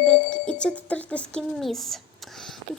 Ребятки, і це тепер скін міс.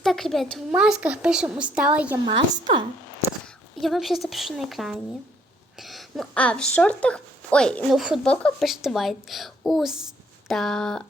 Так, ребят, в масках пишемо «Устала я маска». Я вам сейчас запишу на экране. Ну, а в шортах, ой, ну в футболках пишите white. Устала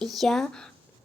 я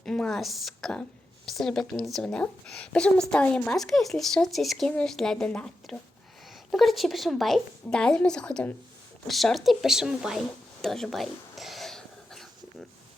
маска. Все, ребята, не звонил. Пишем «Устала я маска», если что, це скинешь для донатору. Ну, короче, пишем white. Далі ми заходимо в шорти і пишемо white. Тоже white.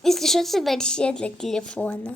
Если что, це версія для телефона.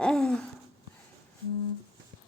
Ех.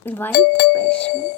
Вайт пишемо.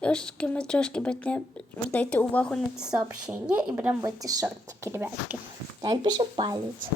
Трошки ми трошки будете звертайте увагу на ці сообщення і беремо ці шортики, ребятки. Далі пишемо палець.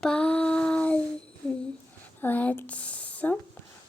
Палець.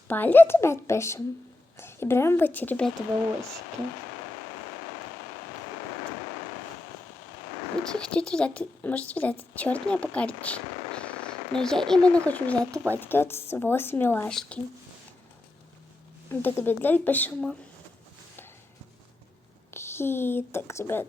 Палець, ребят, пишемо. І беремо ці, ребята, волосики. Якщо хочете взяти, можете взяти чорні або коричневі. Ну, я іменно хочу взяти такі от з волос. Так, ребят, далі пишемо. Кі... Так, ребят.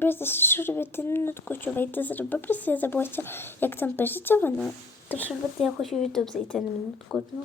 Просто що робити минутку, що вийти зроби. Просто я забулася, як там пишеться воно. Тому що от я хочу в YouTube зайти на минутку. Ну,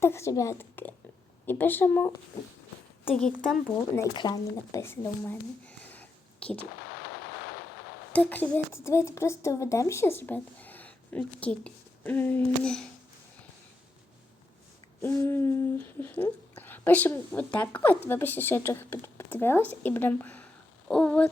так, ребятки. І пишемо, так як там було на екрані написано у мене. Кір. Так, ребята, давайте просто введемо сейчас, ребят. Кік. М, м, мгм. Пишемо вот так вот. Вибачте, що я трохи під- подивилась. І беремо от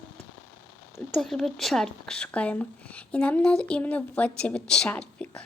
так, ребят, шарфик шукаємо. І нам треба іменно вот цей от шарфик.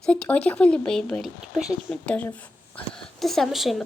Кстати, одяг ви любий беріть. Пишіть мені в те саме, що я ми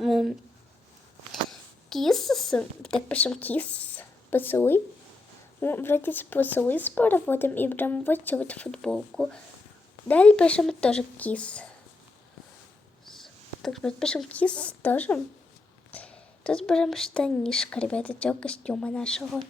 м, Кіс, так пишемо кіс, поцілуй. Ну, вроді це поцілуй переводимо і беремо ось цю от футболку. Далі пишемо теж кіс. Так, ребят, пишемо кіс теж. Тут беремо штанишка, ребята, цього костюма нашого.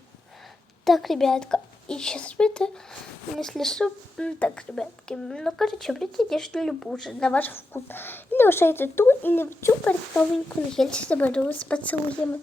Так, ребятка, и сейчас, ребята, если что, м, так, ребятки, ну, короче, берите одежду любую, же, на ваш вкус. Или ушайте ту, или в ту перед новенькую, я сейчас заберу з поцілуємо.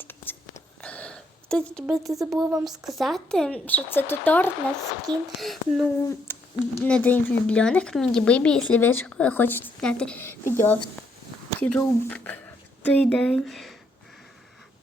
Ребята, забула вам сказати, що це тутор на скін, ну, на День влюблених, мені бибі, якщо ви хочете зняти відео в той день.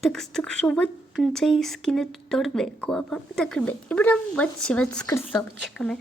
Так, так що от цей скін тутор виклала. Так, ребят, і беремо от ці от з кросовчиками.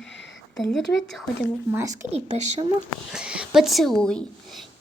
Далі, ребят, ходимо в маски і пишемо поцілуй.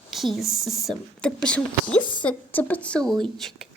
Кіс. Так пишемо кіс, це поцілуйчик.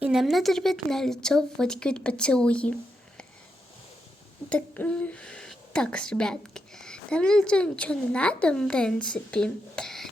И нам надо, ребят, на лицо вот такие вот поцелуи. Так, так, ребятки. Нам на лицо ничего не надо, в принципе.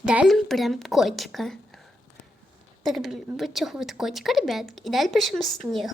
Далі берем котика. Так, цього вот котика, ребятки. І далі пишемо сніг.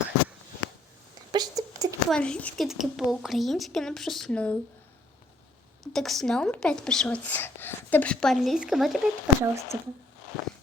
Пишете таки по-англійськи, таки по-українськи, напишу сноw. Так, сноw, ребят, пишу. Так, по-англійськи, вот, ребят, пожалуйста.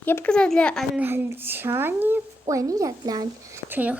Я б казала для англичанів. Ой, не як для англичанів.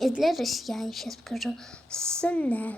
І для росіян, зараз скажу. Снег.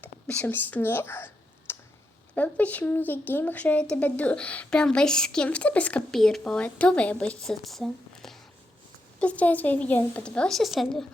Так, пишемо сніг. Почему я геймер, що я тебе ду... прям весь скін в тебе скопірувала, то вибач за це. Просто я твоє відео не подивилася сяду.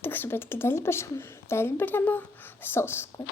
Так, ребятки, далі пишемо. Далі беремо соску.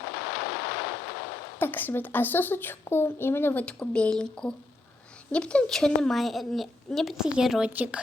Так, ребят, а сосочку іменно вот таку біленьку. Нібито нічого немає, ні- нібито є ротик.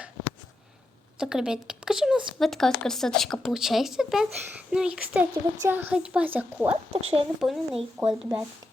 Так, ребятки, покажи, у нас вот такая красоточка получается, ребят. Ну и, кстати, вот ця ходьба за код, так что я напомню на її код, ребятки.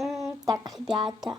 М, Так, ребята.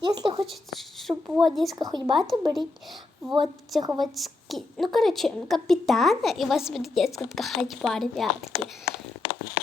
Якщо хочете, щоб була диска ходьба, то беріть вот цього вот ски... Ну, короче, капітана, і у вас буде детська така ходьба, ребятки.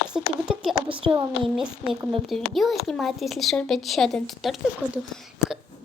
Кстати, ви таки обустроїли мені місце, на якому я буду відео знімати. Якщо що, ребят, ще один тутор виходу.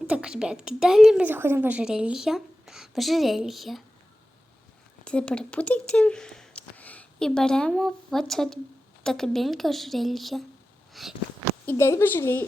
Так, ребятки, далі ми заходимо в ожерелье. В ожерелье. Це перепутайте. І беремо от це от таке біленьке ожерелье. І далі в ожерелье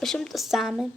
пишемо те саме.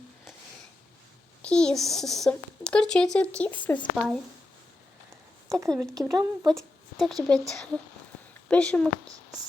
Кіс. Короче, я це кіс називаю. Так, ребятки, беремо от так, ребят, пишемо кіс.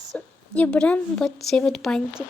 І беремо от цей от бантик.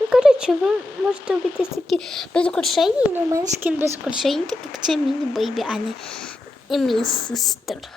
Ну, коротше, ви можете обійтись такі без украшень, але у мене скін без украшень, так як це міні-бейбі, а не мій сестер.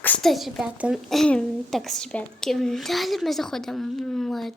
Кстати, ребята, ем, так, ребятки, далі ми заходимо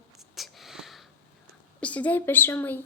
сюди пишемо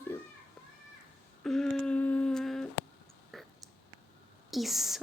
кіс.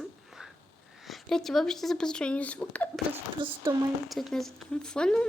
Блять, вибачте за посторонній звук, просто, просто тут не за телефоном,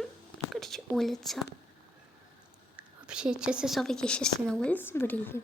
короче, улица. Вообще, честно я сейчас на улице, блин.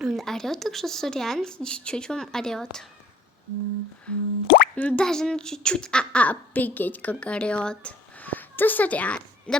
Орет, так что Сурян чуть-чуть вам орет. Ну, даже на чуть-чуть, а офигеть, как орет. То Сурян, да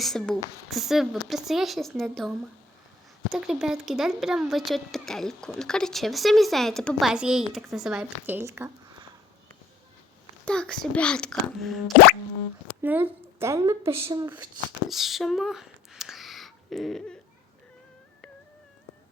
звук. Звук, просто я сейчас не дома. Так, ребятки, далі беремо в цю от петельку. Ну, короче, ви самі знаєте, по базі я її так називаю петелька. Так, ребятка. Ну, далі ми пишемо, пишемо. м,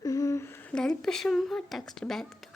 м, Далі пишемо так, ребятка.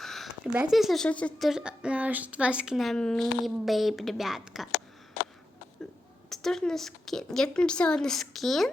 Ребята, якщо що, це теж наш два скіна мій бейб, ребятка. Це теж не скін. Я тут написала не скін.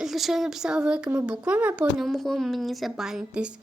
Я написала великими буквами, по одному могло мені забанитись.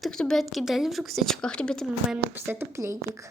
Так, ребятки, далі в рюкзачках, ребята, ми маємо написати плейдик.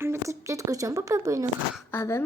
Ми це спочатку цьому попробуємо, а ви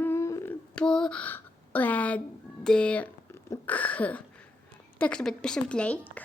по к. Так, ребят, пишемо плейдик.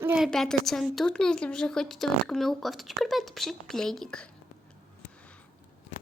Ребята, це не тут, ну, якщо вже хочете вот таку милу кофточку, ребята, пишіть плейдик.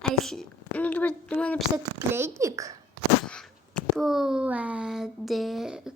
А якщо, ну, ребята, думаю написати плейдик, пледик.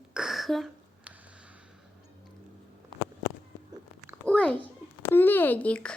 Ой, пледик.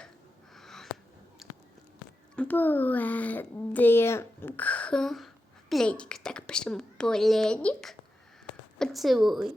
Пледик. Пледик. Так, пишем пледик. Поцелуй.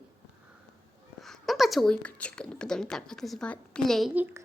Ну, поцелуй, короче, будем так это называть. Пледик.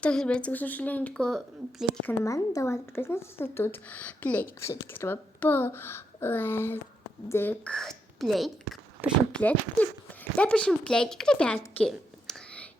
Так, ребята, к сожалению, такого пледика на мене дала. Признаться, тут пледик все-таки треба пледик. Пледик. Пишем пледик. Да, пишем пледик, ребятки.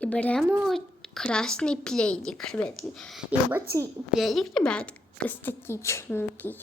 І беремо красний пледик, ребятки. І ось цей пледик, ребятки, статичненький.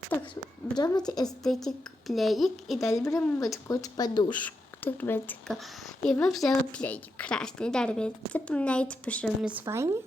Так, беремо цей естетик пледик і далі беремо ось таку от подушку. Ребятка. І ми взяли пледик красний. Да, ребят, запоминайте, пишемо названня.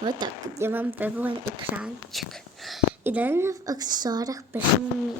Вот так, я вам вивела екранчик. І далі в аксесуарах пишемо мій.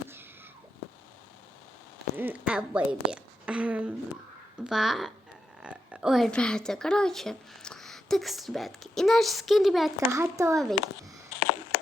А, бейбі. Ва... Ой, ребята, короче. Так, ребятки. І наш скін, ребятка, готовий.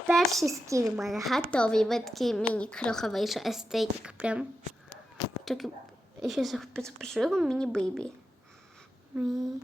Перший скін у мене готовий. Ви такий мені кроха вийшов естетик прям. Тільки я зараз пишу його міні-бейбі. Мі...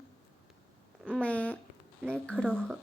Ме... Не кроха.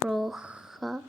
Кроха.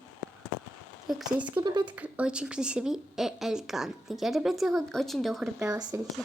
Як сиськи, ребят, очень красивый и элегантный. Я, ребят, его очень долго робила светло.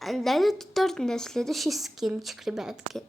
А далее тут тоже на следующий скинчик, ребятки.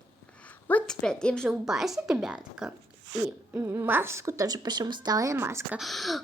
Вот, ребят, я уже у базе, ребятка. И маску тоже пишем, стала маска.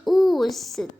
Устала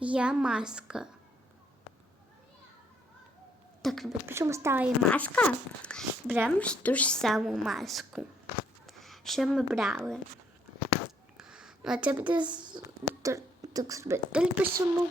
я маска. Так, ребят, почему стала маска? Беремо ту ж саму маску, що ми брали. Ну, а це буде так собі. Далі пишемо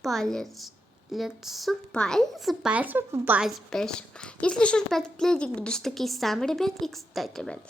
палець. Лицо, палец, палец базе пишем. Если что, ребят, пледик будешь такий самий, ребят. И, кстати, ребят,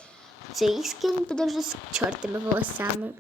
цей скин буде вже з чортими волосами.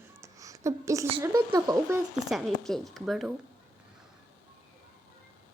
Ну, если что, ребят, на голову я такий самий пледик беру.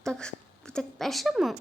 Так, так пишемо.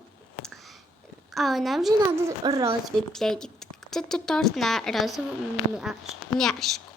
А нам же надо розовий пледик. Це торт на розову мяшку.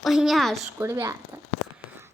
Няшку. Ой, ребята.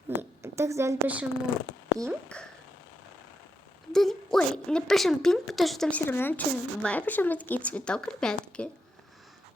Ні. Так далі пишемо пінк. Ой, не пишемо пінк, тому що там все одно нічого не буває. Пишемо такий цвіток, ребятки.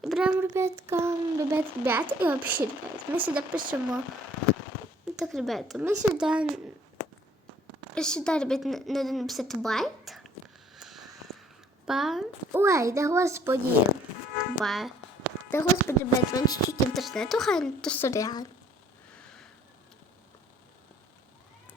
І беремо, ребятка, ребят, ребята, і вообще, ребят, ми сюди пишемо. Так, ребята, ми сюди, сюди, ребят, треба написати white. Па... Ой, да господи. Ба. Да господи, блядь, чуть-чуть інтернету хай то сорян.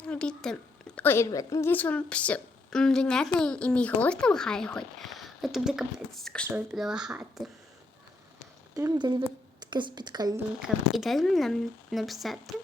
Видите. Ой, ребят, надеюсь, вам все понятно і мій голос не лагає хоч. А то буде капець, якщо я буду лагати. Прям далі таке з підкольником. І далі нам написати.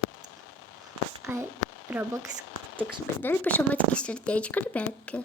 Ай, Roblox Так що далі пишемо такі сердечко, ребятки.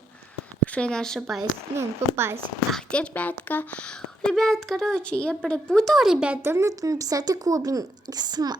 Якщо я не ошибаюсь. Не попасть. Ах ти, ребятка. Ребят, короче, я перепутала, ребят. Там надо написати клубні... сма...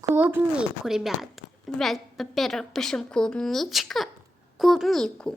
клубнику, ребят. Ребят, во-первых, пишем клубничка, клубнику.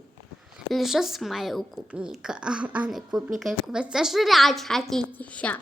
Лише смайл клубника, а, не клубника, яку ви зажрать хотите ща.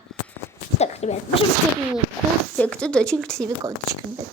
Так, ребят, пишем клубнику. Так, тут очень красивый коточек, ребят.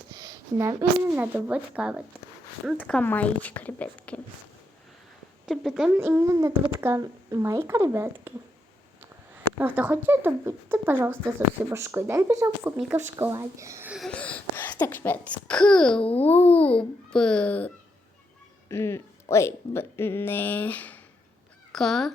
Нам именно надо вот такая вот. Ну, такая маечка, ребятки. Ребята, именно надо вот такая майка, ребятки. А кто хочет, то будьте, пожалуйста, со своей башкой. Далее бежал в шоколаде. Так, ребят, клуб... Ой, не... К...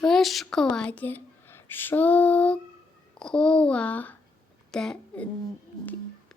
В шоколаде. Шоколаде.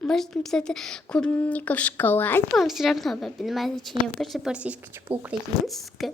Можете написать клубника в шоколаде, вам все равно вы понимаете, что не пишете по-російськи чи по-українськи.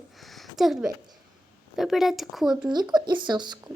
Так, ребят, вибирайте клубнику і соску.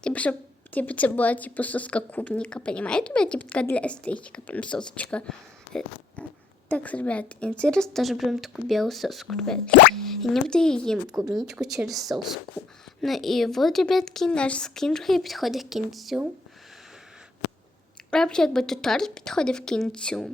Типа, щоб типа, це була типу соска клубника, понимаете, ребят? Типа така для естетики, прям сосочка. Э, Так, ребят, интересно тоже прям такую белую соску, ребят. И не буду їм клубничку через соску. Ну і вот, ребятки, наш скін вже підходить к кінцю. Взагалі, якби туторіал підходить в кінцю.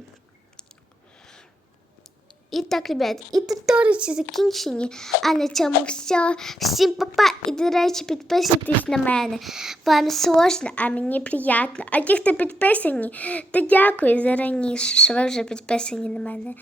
І так, ребят, і туториці закінчені. А на цьому все. Всім папа. І, до речі, підписуйтесь на мене. Вам сложно, а мені приємно. А ті, хто підписані, то дякую за раніше, що ви вже підписані на мене.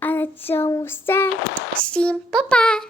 А на цьому все. Всім па-па!